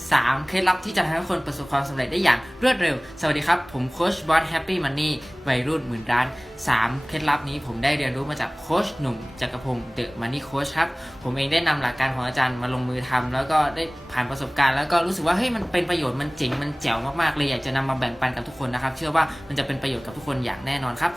3เคล็ดลับที่จะทำให้คนประสบความสำเร็จได้อย่างรวดเร็ว สวัสดีครับ ผมโคชบอสแฮปปี้มันนี่วัยรุ่นหมื่นร้าน 3 เคล็ดลับนี้ผมได้เรียนรู้มาจากโคชหนุ่มจักรพงศ์เดอะมันนี่โคชครับ ผมเองได้นำหลักการของอาจารย์มาลงมือทำแล้วก็ได้ผ่านประสบการณ์ แล้วก็รู้สึกว่าเฮ้ยมันเป็นประโยชน์มันเจ๋งมันแจ๋วมากๆเลยอยากจะนำมาแบ่งปันกับทุกคนนะครับเชื่อว่ามันจะเป็นประโยชน์กับทุกคนอย่างแน่นอนครับ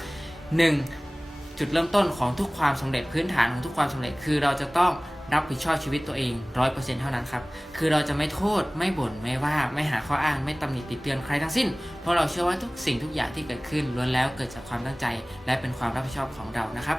1. จุดเริ่มต้นของทุกความสำเร็จพื้นฐานของทุกความสำเร็จคือเราจะต้อง รับผิดชอบชีวิตตัวเองร้อยเปอร์เซ็นต์เท่านั้นครับ คือเราจะไม่โทษไม่บ่นไม่ว่าไม่หาข้ออ้างไม่ตำหนิติเตือนใครทั้งสิ้น เพราะเราเชื่อว่าทุกสิ่งทุกอย่างที่เกิดขึ้นล้วนแล้วเกิดจากความตั้งใจ และเป็นความรับผิดชอบของเรานะครับ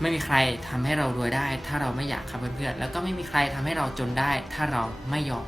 ไม่มีใครทำให้เรารวยได้ ถ้าเราไม่อยากครับเพื่อนๆแล้วก็ไม่มีใครทำให้เราจนได้ ถ้าเราไม่ยอม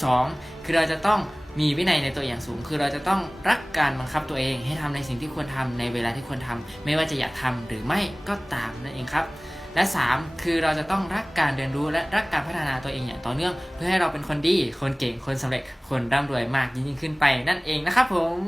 2. คือเราจะต้องมีวินัยในตัวอย่างสูง คือเราจะต้องรักการบังคับตัวเองให้ทำในสิ่งที่ควรทำในเวลาที่ควรทำไม่ว่าจะอยากทำหรือไม่ก็ตามนั่นเองครับ และ 3 คือเราจะต้องรักการเรียนรู้และรักการพัฒนาตัวเองอย่างต่อเนื่อง เพื่อให้เราเป็นคนดี คนเก่ง คนสำเร็จ คนร่ำรวยมากยิ่งขึ้นไปนั่นเองนะครับผม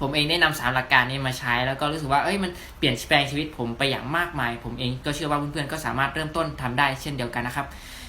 ผมเองได้นำสามหลักการนี้มาใช้ แล้วก็รู้สึกว่าเอ้ยมันเปลี่ยนแปลงชีวิตผมไปอย่างมากมาย ผมเองก็เชื่อว่าเพื่อนๆก็สามารถเริ่มต้นทำได้เช่นเดียวกันนะครับ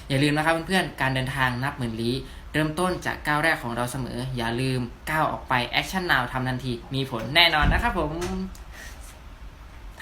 อย่าลืมนะครับเพื่อนๆการเดินทางนับหมื่นลี้เริ่มต้นจากก้าวแรกของเราเสมอ อย่าลืมก้าวออกไปแอคชั่นนาวทำทันทีมีผลแน่นอนนะครับผม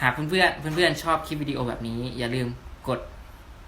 หากเพื่อนๆเพื่อนๆชอบคลิปวิดีโอแบบนี้ อย่าลืมกด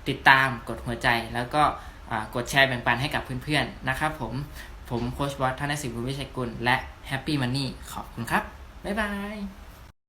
ติดตามกดหัวใจ แล้วก็กดแชร์แบ่งปันให้กับเพื่อนๆนะครับผมผมโคชบอสธนสิทธิ์บุญวิชัยกุลและแฮปปี้มันนี่ขอบคุณครับ บ๊ายบาย